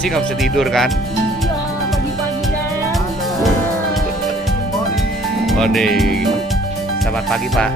pasti nggak bisa tidur kan? Iya, pagi-pagi dan. Morning. Selamat pagi Pak.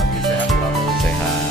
Pagi sehat selalu sehat.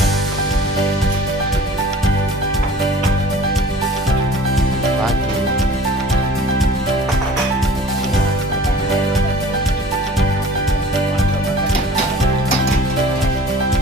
Pagi.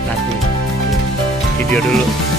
Nanti video dulu.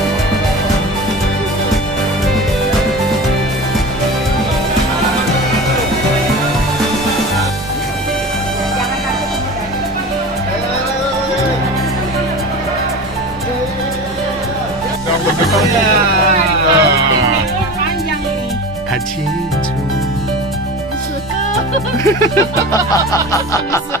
哈哈哈！哈，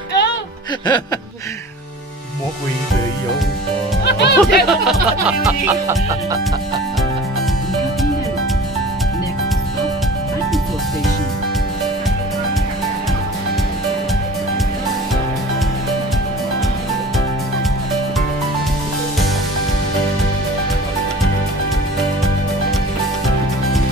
魔鬼的诱惑。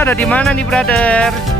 Ada di mana nih, brother?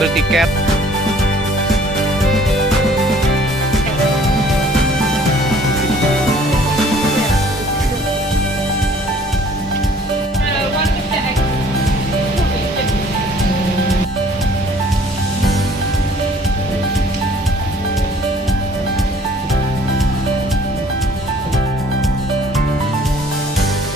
Mengambil tiket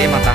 れまた